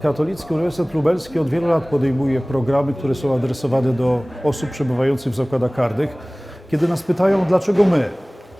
Katolicki Uniwersytet Lubelski od wielu lat podejmuje programy, które są adresowane do osób przebywających w zakładach karnych. Kiedy nas pytają, dlaczego my,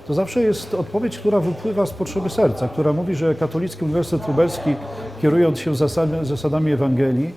to zawsze jest odpowiedź, która wypływa z potrzeby serca, która mówi, że Katolicki Uniwersytet Lubelski, kierując się zasady, zasadami Ewangelii,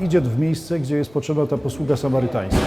idzie w miejsce, gdzie jest potrzebna ta posługa samarytańska.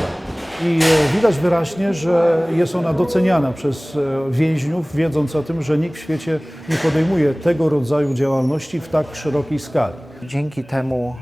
I e, widać wyraźnie, że jest ona doceniana przez e, więźniów, wiedząc o tym, że nikt w świecie nie podejmuje tego rodzaju działalności w tak szerokiej skali. Dzięki temu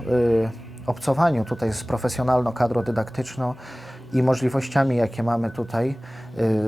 y, obcowaniu tutaj z profesjonalną kadrą dydaktyczną i możliwościami, jakie mamy tutaj y,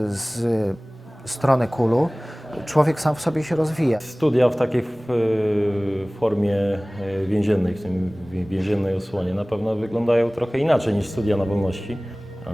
z strony KULU, człowiek sam w sobie się rozwija. Studia w takiej e, formie więziennej, w tym więziennej osłonie na pewno wyglądają trochę inaczej niż studia na wolności.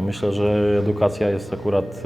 Myślę, że edukacja jest akurat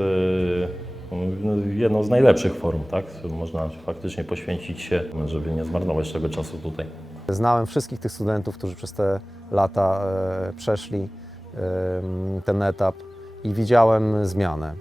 no, jedną z najlepszych form, tak? Można faktycznie poświęcić się, żeby nie zmarnować tego czasu tutaj. Znałem wszystkich tych studentów, którzy przez te lata e, przeszli em, ten etap i widziałem zmianę.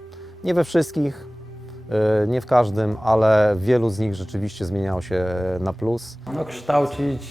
Nie we wszystkich, e, nie w każdym, ale wielu z nich rzeczywiście zmieniało się na plus. No, kształcić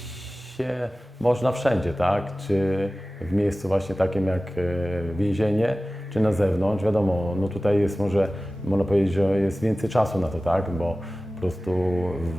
się można wszędzie, tak? Czy w miejscu właśnie takim jak e, więzienie, czy na zewnątrz. Wiadomo, no tutaj jest może, można powiedzieć, że jest więcej czasu na to, tak? Bo po prostu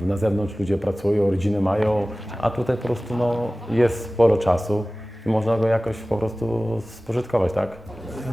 na zewnątrz ludzie pracują, rodziny mają, a tutaj po prostu no, jest sporo czasu i można go jakoś po prostu spożytkować, tak?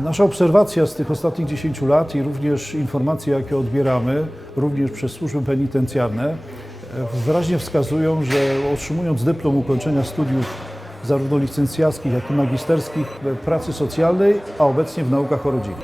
Nasza obserwacja z tych ostatnich 10 lat i również informacje, jakie odbieramy, również przez służby penitencjarne, e, wyraźnie wskazują, że otrzymując dyplom ukończenia studiów zarówno licencjackich, jak i magisterskich e, pracy socjalnej, a obecnie w naukach o rodzinie.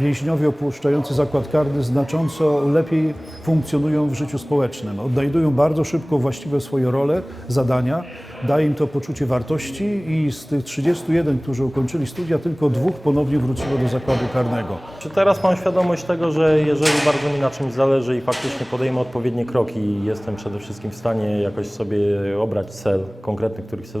Więźniowie opuszczający zakład karny znacząco lepiej funkcjonują w życiu społecznym. Odnajdują bardzo szybko właściwe swoje role, zadania, daje im to poczucie wartości i z tych 31, którzy ukończyli studia, tylko dwóch ponownie wróciło do zakładu karnego. Czy teraz mam świadomość tego, że jeżeli bardzo mi na czymś zależy i faktycznie podejmę odpowiednie kroki i jestem przede wszystkim w stanie jakoś sobie obrać cel konkretny, który chcę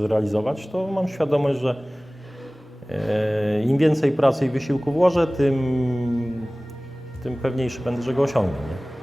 zrealizować, to mam świadomość, że e, im więcej pracy i wysiłku włożę, tym, tym pewniejszy będę, że go osiągnę. Nie?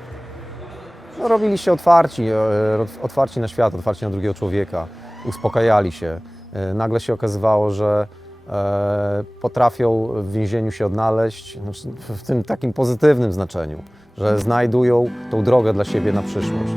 No, robili się otwarci, e, otwarci na świat, otwarci na drugiego człowieka, uspokajali się. E, Nagle się okazywało, że e, potrafią w więzieniu się odnaleźć, znaczy w tym takim pozytywnym znaczeniu, że znajdują tą drogę dla siebie na przyszłość.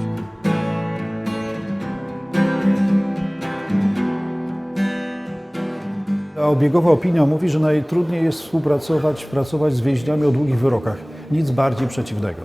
Obiegowa opinia mówi, że najtrudniej jest współpracować, pracować z więźniami o długich wyrokach. Nic bardziej przeciwnego.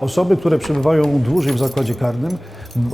Osoby, które przebywają dłużej w zakładzie karnym,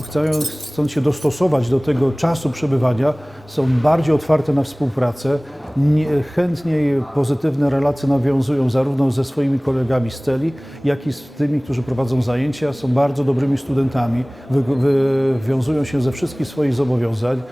chcąc, się dostosować do tego czasu przebywania, są bardziej otwarte na współpracę, nie, chętniej pozytywne relacje nawiązują zarówno ze swoimi kolegami z celi, jak i z tymi, którzy prowadzą zajęcia, są bardzo dobrymi studentami, wy, wywiązują się ze wszystkich swoich zobowiązań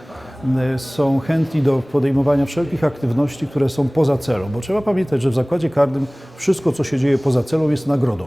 y, są chętni do podejmowania wszelkich aktywności, które są poza celą, bo trzeba pamiętać, że w zakładzie karnym wszystko, co się dzieje poza celą, jest nagrodą.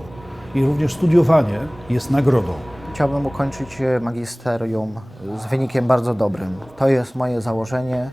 I również studiowanie jest nagrodą. Chciałbym ukończyć e, magisterium z wynikiem bardzo dobrym. To jest moje założenie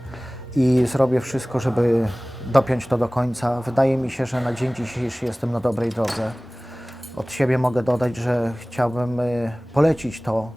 i zrobię wszystko, żeby dopiąć to do końca. Wydaje mi się, że na dzień dzisiejszy jestem na dobrej drodze. Od siebie mogę dodać, że chciałbym e, polecić to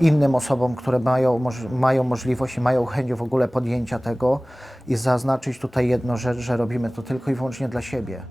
innym osobom, które mają, mają możliwość i mają chęć w ogóle podjęcia tego i zaznaczyć tutaj jedną rzecz, że robimy to tylko i wyłącznie dla siebie.